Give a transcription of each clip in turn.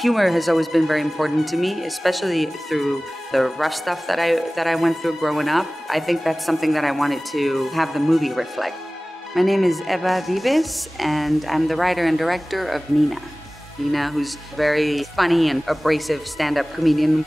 Humor has always been very important to me, especially through the rough stuff that I that I went through growing up. I think that's something that I wanted to have the movie reflect. My name is Eva Vives, and I'm the writer and director of Nina. Nina, who's very funny and abrasive stand-up comedian.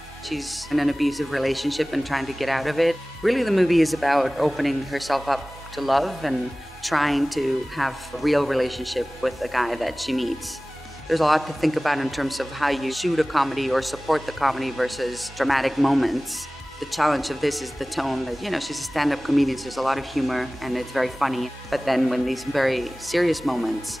She's in an abusive relationship and trying to get out of it. Really, the movie is about opening herself up to love and trying to have a real relationship with the guy that she meets. There's a lot to think about in terms of how you shoot a comedy or support the comedy versus dramatic moments. The challenge of this is the tone that, you know, she's a stand up comedian, so there's a lot of humor and it's very funny. But then when these very serious moments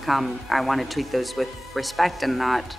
come, I want to treat those with respect and not,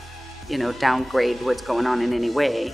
you know, downgrade what's going on in any way.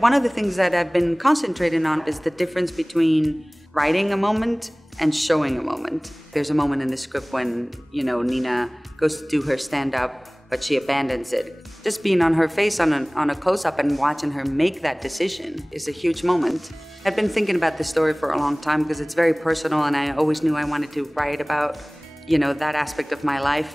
One of the things that I've been concentrating on is the difference between writing a moment and showing a moment. There's a moment in the script when, you know, Nina goes to do her stand up but she abandons it. Just being on her face on a, on a close up and watching her make that decision is a huge moment. I've been thinking about this story for a long time because it's very personal and I always knew I wanted to write about you know that aspect of my life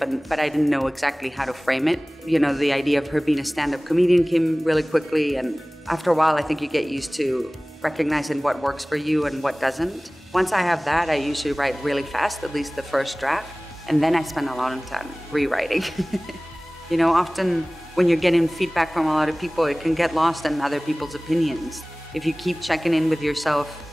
and but I didn't know exactly how to frame it. You know, the idea of her being a stand-up comedian came really quickly and after a while I think you get used to recognizing what works for you and what doesn't. Once I have that, I usually write really fast, at least the first draft, and then I spend a lot of time rewriting. You know, often when you're getting feedback from a lot of people, it can get lost in other people's opinions. If you keep checking in with yourself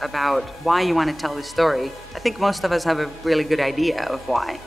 about why you want to tell the story, I think most of us have a really good idea of why.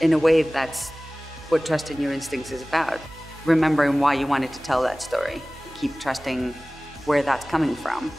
In a way, that's what trusting your instincts is about. Remembering why you wanted to tell that story. Keep trusting where that's coming from.